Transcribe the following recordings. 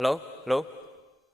ฮัลโหลฮัลโหล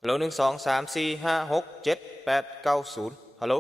ฮัลโหลหนึ่งสองสามสี่ห้าหกเจ็ดแปดเก้าศูนย์ฮัลโหล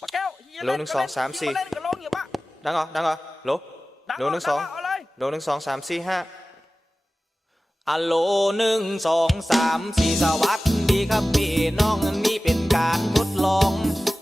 ปะแก้วเฮียโลหนึ่งสองสามสี่เล่นก็ร้องอย่าบ้าดังเหรอดังเหรอฮัลโหลดังโลหนึ่งสองเอาเลยโลหนึ่งสองสามสี่ห้าอัลโหลหนึ่งสองสามสี่สวัสดีครับพี่น้องนี่เป็นการทดลอง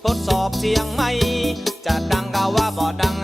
ทดสอบเสียงไหมจะดังก็ว่าบ่ดังอะดัง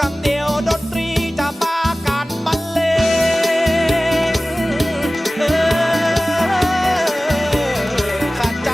กำเดียวดนตรีจะปากันบรรเลงเออขัดใจ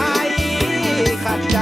ขัดใจ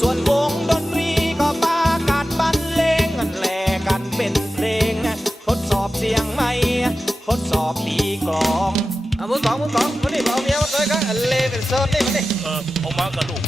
ส่วนวงดนตรีก็ปากันบรรเลงกันแลกันเป็นเพลง ทดสอบเสียงไหมทดสอบตีกลองอะมือกลองมือกลองมาดิมาเอาเมียมาเลยกันอันเลเป็นเซิร์ฟนี่มาดิเออเอามากับลูก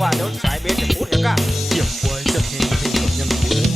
ว่าเดี๋ยวสายเบสจะพูดเดี๋ยวเยี่ยมป่วยจะเฮงเฮงยังพูด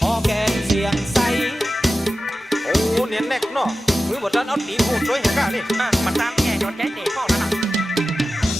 พอแกงเสียงใส โอ้เนียนแนกเนาะมือบดนั้นเอาตีพูดด้วยเหรอก้านี่มาตามแง่ยอดแก่เด็กพ่อแล้วนะ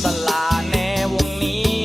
สลาแนวงนี้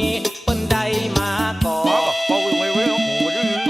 เปิ้นใดมาก่อนบอกเว้ยเว้ยเว้ยโอ้โห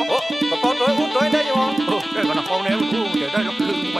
โอ้ตะโกนด้วยพูดด้วยได้ยังโอ้ได้กันนะพ่อแนวคู่เดี๋ยวได้รับคืน